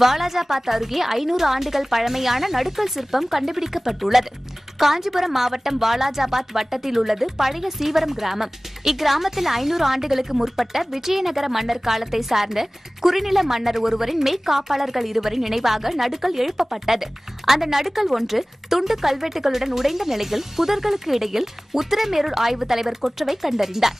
வாலாஜாபாத் அருகே ஐநூறு ஆண்டுகள் பழமையான நடுக்கல் சிற்பம் கண்டுபிடிக்கப்பட்டுள்ளது. காஞ்சிபுரம் மாவட்டம் வாலாஜாபாத் வட்டத்தில் உள்ளது பழைய சீவரம் கிராமம். இக்கிராமத்தில் ஐநூறு ஆண்டுகளுக்கு முற்பட்ட விஜயநகர மன்னர் காலத்தை சார்ந்த குறுநில மன்னர் ஒருவரின் மெய்காப்பாளர்கள் இருவரின் நினைவாக நடுக்கல் எழுப்பப்பட்டது. அந்த நடுக்கல் ஒன்று துண்டு கல்வெட்டுகளுடன் உடைந்த நிலையில் புதர்களுக்கு இடையில் உத்தரமேரூர் ஆய்வு தலைவர் கொற்றவை கண்டறிந்தார்.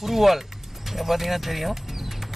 குருவால் பார்த்தீங்கன்னா தெரியும்.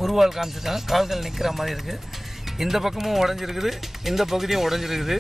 குருவால் காமிச்சிருக்காங்க. கால்கள் நிற்கிற மாதிரி இருக்குது இந்த பக்கமும் உடஞ்சிருக்குது இந்த பகுதியும் உடஞ்சிருக்குது.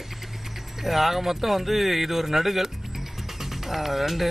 ஆக மொத்தம் வந்து இது ஒரு நடுகள் ரெண்டு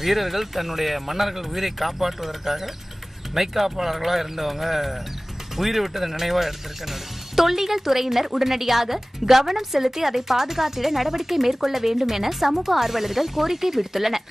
வீரர்கள் தன்னுடைய மன்னர்கள் உயிரை காப்பாற்றுவதற்காக மெய்க்காப்பாளர்களாக இருந்தவங்க உயிரை விட்டதை நினைவாக எடுத்திருக்க நடுகள் தொல்லியல் துறையினர் உடனடியாக கவனம் செலுத்தி அதை பாதுகாத்திட நடவடிக்கை மேற்கொள்ள வேண்டும் என சமூக ஆர்வலர்கள் கோரிக்கை விடுத்துள்ளனர்.